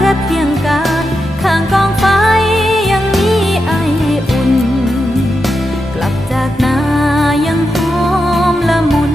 แค่เพียงกายข้างกองไฟยังมีไออุ่น กลับจากนายังหอมละมุน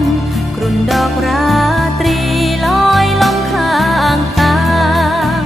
กลุ่นดอกราตรีลอยลมข้างตาง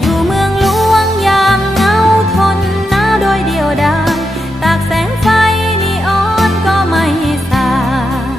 อยู่เมืองหลวงยามเงาทนหนาวโดยเดียวดายตากแสงไฟนีออนก็ไม่สาง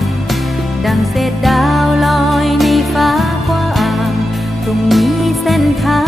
ดังเศษดาวลอยในฟ้ากว้างตรงนี้เส้นทาง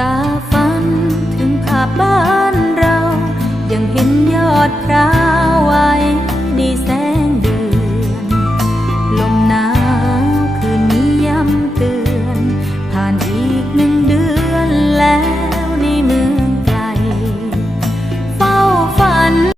ตาฝันถึงภาพบ้านเรา ยังเห็นยอดพร้าวไว้